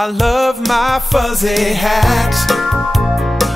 I love my fuzzy hat.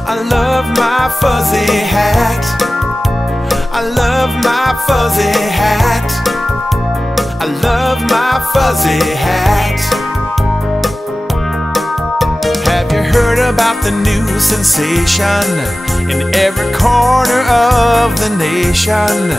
I love my fuzzy hat. I love my fuzzy hat. I love my fuzzy hat. Have you heard about the new sensation in every of the nation?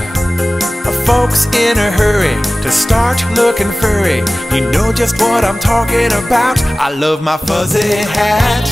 Folks in a hurry to start looking furry. You know just what I'm talking about. I love my fuzzy hat.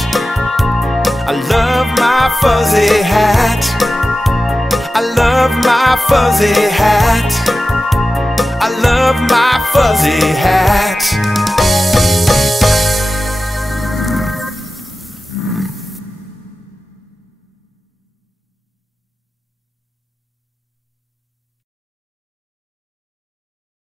I love my fuzzy hat. I love my fuzzy hat. I love my fuzzy hat.